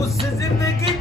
उस ज़िंदगी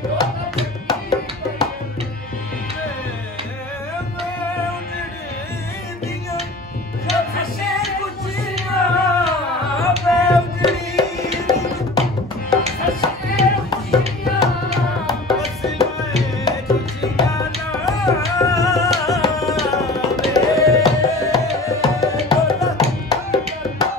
Lord.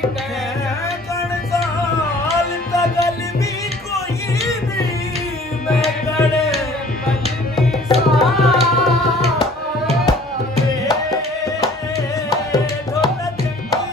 की तोने पलन से बिसरे साल होरी तेरे फैसले ढोल की तोने पलन से तेरन साल का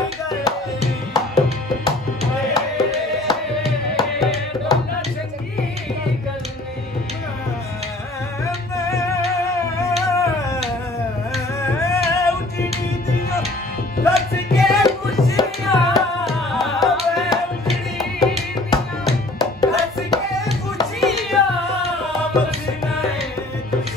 कल भी कोई पलनी सा